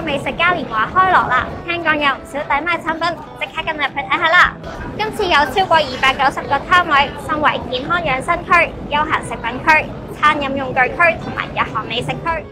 美食嘉年华开锣啦！听讲有唔少抵卖产品，即刻跟入去睇下啦！今次有超过二百九十个摊位，分为健康养生区、休闲食品区、餐饮用具区同埋日韩美食区。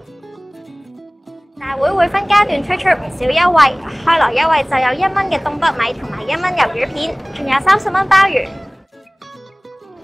大会会分阶段推出唔少优惠，开锣优惠就有一蚊嘅东北米同埋一蚊鱿鱼片，仲有三十蚊鲍鱼。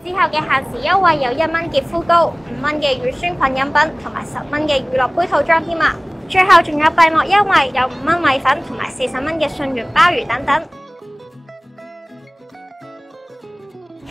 之后嘅限时优惠有：一蚊洁肤膏、五蚊嘅乳酸菌饮品同埋十蚊嘅娱乐杯套装添啊！最后仲有闭幕优惠，有五蚊米粉同埋四十蚊嘅信源鲍鱼等等。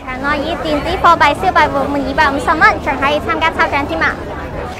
场内以电子货币消费满二百五十蚊，仲可以参加抽奖添啊！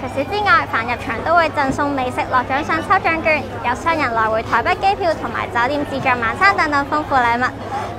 除此之外，凡入场都会赠送美食落奖箱抽奖券，有双人来回台北机票同埋酒店自助晚餐等等丰富礼物。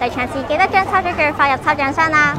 嚟场时记得将抽奖券发入抽奖箱啦！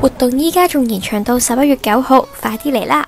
活动依家仲延长到十一月九号，快啲嚟啦！